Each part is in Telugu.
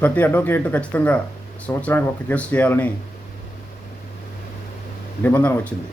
ప్రతి అడ్వకేట్ ఖచ్చితంగా సంవత్సరానికి ఒక కేసు చేయాలని నిబంధన వచ్చింది.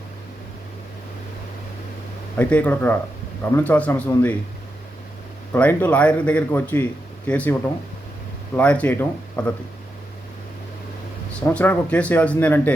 అయితే ఇక్కడ ఒక గమనించాల్సిన అంశం ఉంది. క్లయింట్ లాయర్ దగ్గరికి వచ్చి కేసు ఇవ్వటం లాయర్ చేయటం పద్ధతి. సంవత్సరానికి ఒక కేసు చేయాల్సిందేనంటే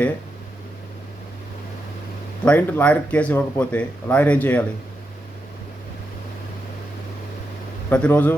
క్లయింట్ లాయర్కి కేసు ఇవ్వకపోతే లాయర్ ఏం చేయాలి? ప్రతిరోజు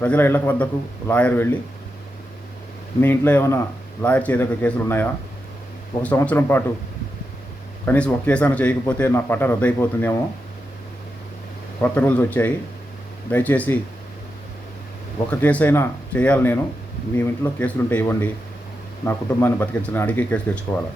ప్రజల ఇళ్ళకు వద్దకు లాయర్ వెళ్ళి మీ ఇంట్లో ఏమైనా లాయర్ చేయదగ్గ కేసులు ఉన్నాయా? ఒక సంవత్సరం పాటు కనీసం ఒక కేసైనా చేయకపోతే నా పట్ట రద్దయిపోతుందేమో? కొత్త రూల్స్ వచ్చాయి. దయచేసి ఒక కేసు అయినా చేయాలి నేను. మీ ఇంట్లో కేసులుంటే ఇవ్వండి. నా కుటుంబాన్ని బతికించని అడిగి కేసు తెచ్చుకోవాలా?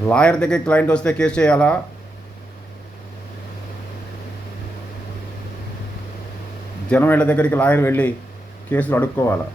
లాయర్ దగ్గర క్లయింట్ వస్తే కేసు చేయాలా? జనం ఇళ్ళ దగ్గరికి లాయర్ వెళ్ళి కేసులు అడుక్కోవాలా?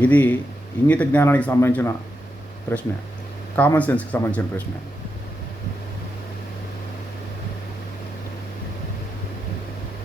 ఇది ఇంగిత జ్ఞానానికి సంబంధించిన ప్రశ్న. కామన్ సెన్స్కి సంబంధించిన ప్రశ్న.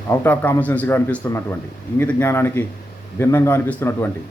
అవుట్ ఆఫ్ కామన్ సెన్స్గా అనిపిస్తున్నటువంటి ఇంగిత జ్ఞానానికి భిన్నంగా అనిపిస్తున్నటువంటి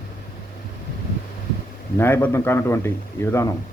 న్యాయబద్ధం కానటువంటి ఈ విధానం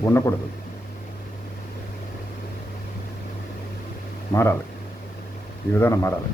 ఉండకూడదు. మారాలి. ఈ విధానం మారాలి.